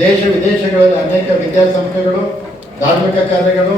ದೇಶ ವಿದೇಶಗಳಲ್ಲಿ ಅನೇಕ ವಿದ್ಯಾಸಂಸ್ಥೆಗಳು ಧಾರ್ಮಿಕ ಕಾರ್ಯಗಳು,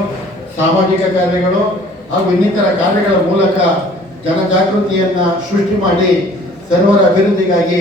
ಸಾಮಾಜಿಕ ಕಾರ್ಯಗಳು ಹಾಗೂ ಇನ್ನಿತರ ಕಾರ್ಯಗಳ ಮೂಲಕ ಜನಜಾಗೃತಿಯನ್ನ ಸೃಷ್ಟಿ ಮಾಡಿ ಸರ್ವರ ಅಭಿವೃದ್ಧಿಗಾಗಿ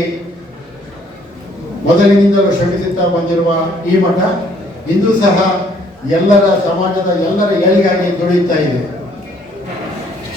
ಮೊದಲಿನಿಂದಲೂ ಶ್ರಮಿಸುತ್ತಾ ಬಂದಿರುವ ಈ ಮಠ ಇಂದು ಸಹ ಎಲ್ಲರ ಸಮಾಜದ ಎಲ್ಲರ ಏಳಿಗಾಗಿ ದುಡಿಯುತ್ತಾ ಇದೆ.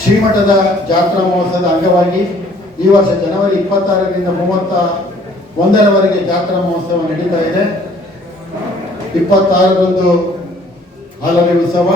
ಶ್ರೀಮಠದ ಜಾತ್ರಾ ಮಹೋತ್ಸವದ ಅಂಗವಾಗಿ ಈ ವರ್ಷ ಜನವರಿ ಇಪ್ಪತ್ತಾರರಿಂದ ಮೂವತ್ತ ಒಂದರವರೆಗೆ ಜಾತ್ರಾ ಮಹೋತ್ಸವ ನಡೀತಾ ಇದೆ. ಇಪ್ಪತ್ತಾರರಂದು ಹಾಲರಿ ಉತ್ಸವ,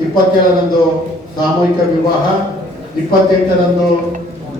ಇಪ್ಪತ್ತೇಳರಂದು ಸಾಮೂಹಿಕ ವಿವಾಹ, ಇಪ್ಪತ್ತೆಂಟರಂದು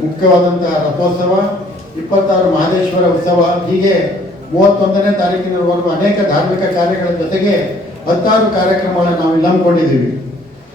ಮುಖ್ಯವಾದಂತಹ ರಥೋತ್ಸವ, ಇಪ್ಪತ್ತಾರು ಮಹದೇಶ್ವರ ಉತ್ಸವ. ಹೀಗೆ ಮೂವತ್ತೊಂದನೇ ತಾರೀಕಿನವರೆಗೂ ಅನೇಕ ಧಾರ್ಮಿಕ ಕಾರ್ಯಗಳ ಜೊತೆಗೆ ಹತ್ತಾರು ಕಾರ್ಯಕ್ರಮಗಳನ್ನು ನಾವು ಹಮ್ಮಿಕೊಂಡಿದ್ದೀವಿ.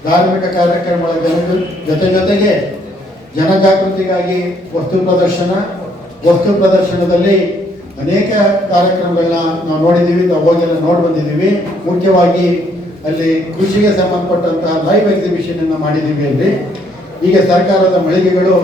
ಧಾರ್ಮಿಕ ಕಾರ್ಯಕ್ರಮಗಳ ಜನ- ಜೊತೆ ಜೊತೆಗೆ ಜನಜಾಗೃತಿಗಾಗಿ ವಸ್ತು ಪ್ರದರ್ಶನ ವಸ್ತು ಪ್ರದರ್ಶನದಲ್ಲಿ ಅನೇಕ ಕಾರ್ಯಕ್ರಮಗಳನ್ನ ನಾವು ನೋಡಿದ್ದೀವಿ, ನಾವು ಹೋಗೆಲ್ಲ, ನೋಡಿ ಬಂದಿದ್ದೀವಿ. ಮುಖ್ಯವಾಗಿ ಅಲ್ಲಿ ಕೃಷಿಗೆ ಸಂಬಂಧಪಟ್ಟಂತಹ ಲೈವ್ ಎಕ್ಸಿಬಿಷನ್ ಅನ್ನು ಮಾಡಿದ್ದೀವಿ ಅಲ್ಲಿ. ಈಗ ಸರ್ಕಾರದ ಮಳಿಗೆಗಳು,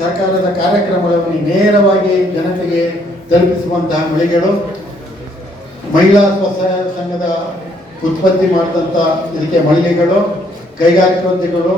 ಸರ್ಕಾರದ ಕಾರ್ಯಕ್ರಮಗಳನ್ನು ನೇರವಾಗಿ ಜನತೆಗೆ ತಲುಪಿಸುವಂತಹ ಮಳಿಗೆಗಳು. ಮಹಿಳಾ ಸ್ವಸಹಾಯ ಸಂಘದ ಉತ್ಪತ್ತಿ ಮಾಡಿದಂಥ ಇದಕ್ಕೆ ಮಳಿಗೆಗಳು ಕೈಗಾರಿಕೋದ್ಯಗಳು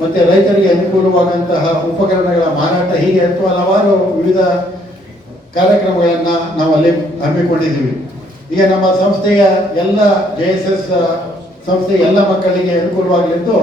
ಮತ್ತೆ ರೈತರಿಗೆ ಅನುಕೂಲವಾದಂತಹ ಉಪಕರಣಗಳ ಮಾರಾಟ ಹೀಗೆ ಅಥವಾ ಹಲವಾರು ವಿವಿಧ ಕಾರ್ಯಕ್ರಮಗಳನ್ನು ನಾವು ಅಲ್ಲಿ ಹಮ್ಮಿಕೊಂಡಿದ್ದೀವಿ. ಈಗ ನಮ್ಮ ಸಂಸ್ಥೆಯ ಎಲ್ಲ ಜೆ ಎಸ್ ಎಸ್ ಸಂಸ್ಥೆ ಎಲ್ಲ ಮಕ್ಕಳಿಗೆ ಅನುಕೂಲವಾಗಲೆಂದು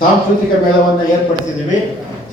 ಸಾಂಸ್ಕೃತಿಕ ಮೇಳವನ್ನು ಏರ್ಪಡಿಸಿದ್ದೀವಿ.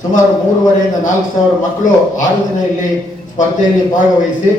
ಸುಮಾರು ಮೂರುವರೆಯಿಂದ ನಾಲ್ಕು ಸಾವಿರ ಮಕ್ಕಳು ಆರು ದಿನ ಇಲ್ಲಿ ಸ್ಪರ್ಧೆಯಲ್ಲಿ ಭಾಗವಹಿಸಿ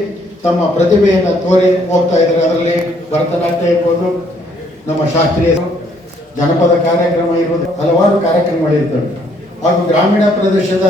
ತಮ್ಮ ಪ್ರತಿಭೆಯನ್ನು ತೋರಿ ಹೋಗ್ತಾ ಇದ್ದಾರೆ. ಅದರಲ್ಲಿ ಭರತನಾಟ್ಯ ಇರ್ಬೋದು ನಮ್ಮ ಶಾಸ್ತ್ರೀಯ ಜನಪದ ಕಾರ್ಯಕ್ರಮ ಇರುವುದು ಹಲವಾರು ಕಾರ್ಯಕ್ರಮಗಳಿರ್ತವೆ ಹಾಗೂ ಗ್ರಾಮೀಣ ಪ್ರದೇಶದ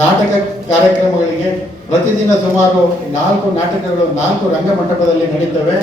ನಾಟಕ ಕಾರ್ಯಕ್ರಮಗಳಿಗೆ ಪ್ರತಿದಿನ ಸುಮಾರು ನಾಲ್ಕು ನಾಟಕಗಳು, ನಾಲ್ಕು ರಂಗಮಂಟಪದಲ್ಲಿ ನಡೀತವೆ.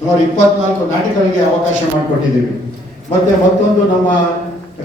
ಸುಮಾರು ಇಪ್ಪತ್ನಾಲ್ಕು ನಾಟಕಗಳಿಗೆ ಅವಕಾಶ ಮಾಡಿಕೊಟ್ಟಿದ್ದೀವಿ. ಮತ್ತೆ ಮತ್ತೊಂದು ನಮ್ಮ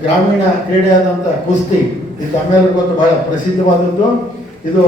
ಗ್ರಾಮೀಣ ಕ್ರೀಡೆಯಾದಂಥ ಕುಸ್ತಿ, ಇದು ತಮ್ಮೆಲ್ಲರಿಗೂ ಬಹಳ ಪ್ರಸಿದ್ಧವಾದದ್ದು. ಇದು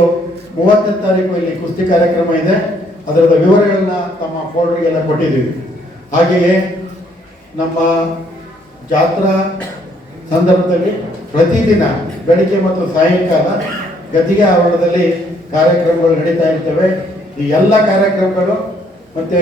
ಮೂವತ್ತನೇ ತಾರೀಕು ಇಲ್ಲಿ ಕುಸ್ತಿ ಕಾರ್ಯಕ್ರಮ ಇದೆ. ಅದರದ ವಿವರಗಳನ್ನ ತಮ್ಮ ಫೋಲ್ಡರ್ಗೆಲ್ಲ ಕೊಟ್ಟಿದ್ದೀವಿ. ಹಾಗೆಯೇ ನಮ್ಮ ಜಾತ್ರಾ ಸಂದರ್ಭದಲ್ಲಿ ಪ್ರತಿದಿನ ಬೆಳಿಗ್ಗೆ ಮತ್ತು ಸಾಯಂಕಾಲ ಗದ್ದಿಗೆ ಆವರಣದಲ್ಲಿ ಕಾರ್ಯಕ್ರಮಗಳು ನಡೀತಾ ಇರ್ತವೆ. ಈ ಎಲ್ಲ ಕಾರ್ಯಕ್ರಮಗಳು ಮತ್ತೆ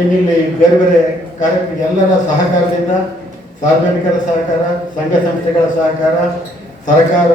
ಏನಿಲ್ಲಿ ಬೇರೆ ಬೇರೆ ಕಾರ್ಯಕ್ರಮ, ಎಲ್ಲರ ಸಹಕಾರದಿಂದ ಸಾರ್ವಜನಿಕರ ಸಹಕಾರ, ಸಂಘ ಸಂಸ್ಥೆಗಳ ಸಹಕಾರ, ಸರ್ಕಾರ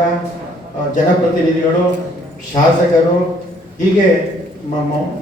ಜನಪ್ರತಿನಿಧಿಗಳು, ಶಾಸಕರು, ಹೀಗೆ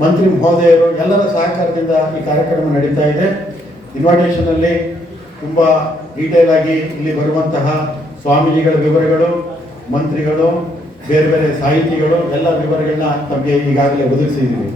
ಮಂತ್ರಿ ಮಹೋದಯರು ಎಲ್ಲರ ಸಹಕಾರದಿಂದ ಈ ಕಾರ್ಯಕ್ರಮ ನಡೀತಾ ಇದೆ. ಇನ್ವಿಟೇಷನ್ ಅಲ್ಲಿ ತುಂಬಾ ಡೀಟೇಲ್ ಆಗಿ ಇಲ್ಲಿ ಬರುವಂತಹ ಸ್ವಾಮೀಜಿಗಳ ವಿವರಗಳು, ಮಂತ್ರಿಗಳು, ಬೇರೆ ಬೇರೆ ಸಾಹಿತಿಗಳು ಎಲ್ಲ ವಿವರಗಳನ್ನ ತಮಗೆ ಈಗಾಗಲೇ ಒದಗಿಸಿದ್ದೀವಿ.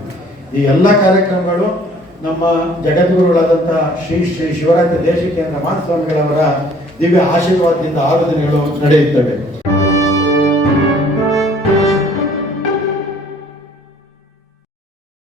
ಈ ಎಲ್ಲ ಕಾರ್ಯಕ್ರಮಗಳು ನಮ್ಮ ಜಗದ್ಗುರುಗಳಾದಂತಹ ಶ್ರೀ ಶ್ರೀ ಶಿವರಾತ್ರಿ ದೇಶಿಕೇಂದ್ರ ಮಹಾಸ್ವಾಮಿಗಳವರ ದಿವ್ಯ ಆಶೀರ್ವಾದದಿಂದ ಆರಾಧನೆಗಳು ನಡೆಯುತ್ತವೆ.